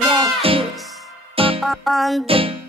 Yeah, on the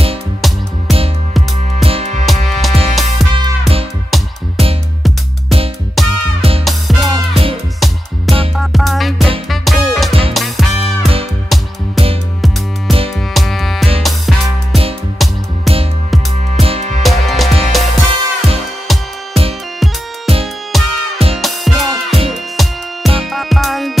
one.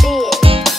see it.